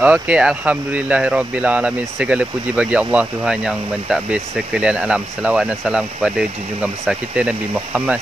Okey, alhamdulillahirabbilalamin. Segala puji bagi Allah Tuhan yang mentadbir sekalian alam. Selawat dan salam kepada junjungan besar kita Nabi Muhammad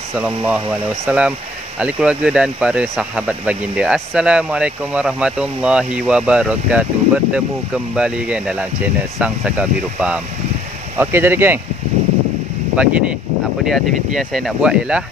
wasallam, ahli keluarga dan para sahabat baginda. Assalamualaikum warahmatullahi wabarakatuh. Bertemu kembali geng dalam channel Sang Saka Biru Farm. Okey, jadi geng. Pagi ni, apa dia aktiviti yang saya nak buat ialah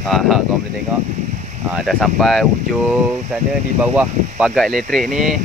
Ha, ha, kau boleh tengok. Ha, dah sampai ujung sana di bawah pagar elektrik ni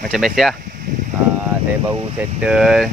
macam biasa lah. Ha, saya baru settle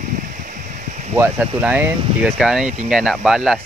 buat satu lain. Kira sekarang ni tinggal nak balas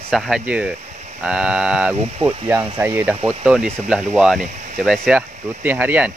sahaja ha, rumput yang saya dah potong di sebelah luar ni. Macam biasa lah. Rutin harian.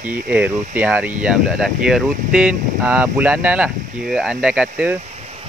Kira, eh, rutin harian pula dah. Kira rutin ha, bulanan lah. Kira anda kata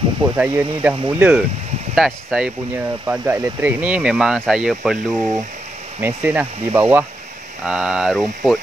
rumput saya ni dah mula touch saya punya pagar elektrik ni memang saya perlu mesin lah di bawah aa, rumput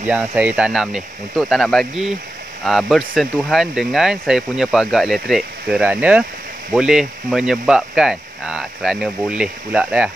yang saya tanam ni. Untuk tak nak bagi aa, bersentuhan dengan saya punya pagar elektrik kerana boleh menyebabkan aa, kerana boleh pula dah.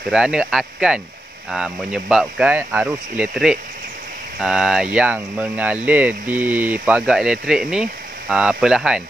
Kerana akan aa, menyebabkan arus elektrik aa, yang mengalir di pagar elektrik ni aa, perlahan.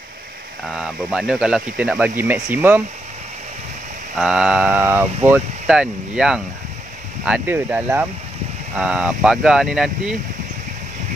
Aa, bermakna kalau kita nak bagi maksimum uh, voltan yang ada dalam uh, pagar ni nanti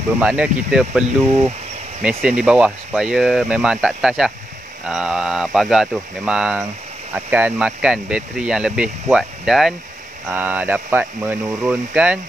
bermakna kita perlu mesin di bawah supaya memang tak touch lah uh, pagar tu. Memang akan makan bateri yang lebih kuat dan uh, dapat menurunkan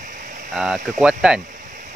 uh, kekuatan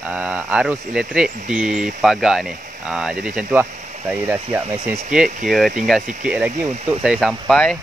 uh, arus elektrik di pagar ni. Uh, jadi macam tu lah. Saya dah siap mesin sikit kira tinggal sikit lagi untuk saya sampai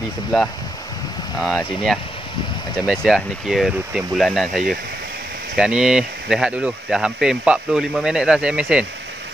di sebelah. Ha, sini lah. Macam biasa lah ni kira rutin bulanan saya. Sekarang ni rehat dulu. Dah hampir 45 minit dah saya mesin.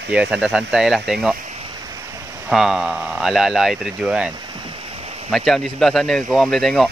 Kira santai-santai lah tengok. Ha, ala-ala air terjun kan. Macam di sebelah sana korang boleh tengok.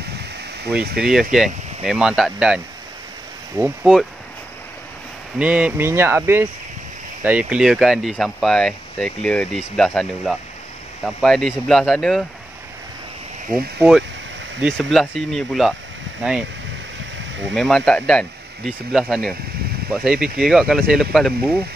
Wih serius geng. Memang tak done Rumput. Ni minyak habis. Saya clearkan di sampai Saya clear di sebelah sana pula. Sampai di sebelah sana rumput di sebelah sini pula naik. Oh memang tak dan di sebelah sana. Sebab saya fikir kot kalau saya lepas lembu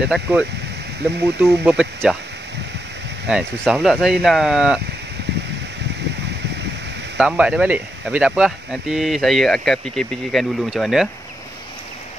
saya takut lembu tu berpecah. Kan susah pula saya nak tambat dia balik. Tapi tak apa lah nanti saya akan fikir-fikirkan dulu macam mana.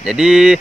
Jadi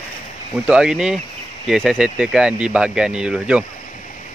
untuk hari ni okay, saya settlekan di bahagian ni dulu. Jom.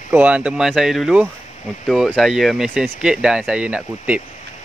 Korang teman saya dulu untuk saya mesin sikit dan saya nak kutip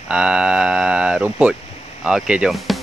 uh, rumput. Okey, jom.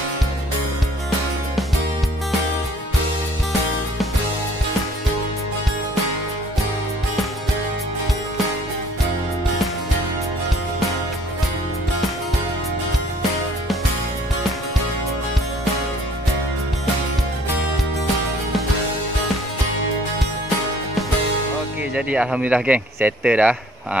Jadi Alhamdulillah geng. Settle dah. Ha,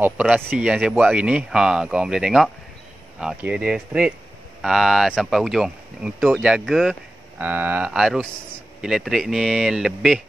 Operasi yang saya buat hari ni ha, Korang boleh tengok. Ha, Kira dia straight ha, Sampai hujung. Untuk jaga ha, Arus elektrik ni Lebih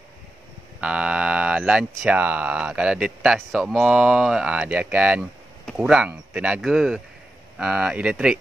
ha, Lancar. Kalau dia touch sokmo ha, Dia akan Kurang tenaga ha, Elektrik.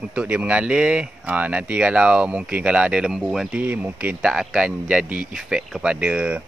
Untuk dia mengalir ha, nanti kalau mungkin kalau ada lembu nanti mungkin tak akan jadi efek kepada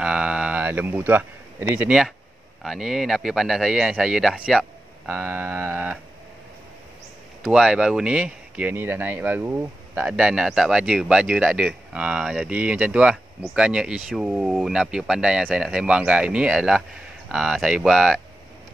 uh, lembu tu lah. Jadi macam ni lah. Ha, ni napi pandang saya yang saya dah siap. Uh, tuai baru ni. Kira ni dah naik baru. Tak ada nak letak baja. Baja tak ada. Ha, jadi macam tu lah. Bukannya isu napi pandang yang saya nak sembangkan hari ni adalah uh, saya buat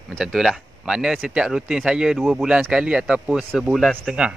macam tu lah. Mana setiap rutin saya 2 bulan sekali ataupun sebulan setengah.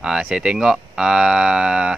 Ha, saya tengok uh,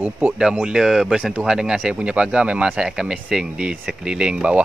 rumput dah mula bersentuhan dengan saya punya pagar memang saya akan mesing di sekeliling bawah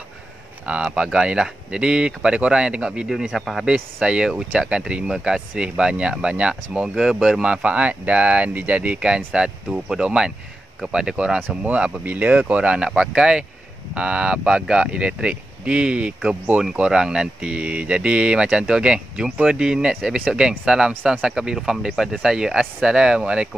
aa, pagar ni lah. Jadi kepada korang yang tengok video ni sampai habis saya ucapkan terima kasih banyak-banyak. Semoga bermanfaat dan dijadikan satu pedoman kepada korang semua apabila korang nak pakai aa, pagar elektrik di kebun korang nanti. Jadi macam tu geng. Jumpa di next episode geng. Salam Sam Sakabiru Farm daripada saya. Assalamualaikum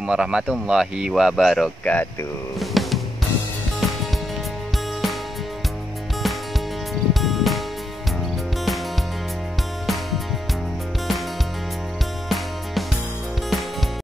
warahmatullahi wabarakatuh.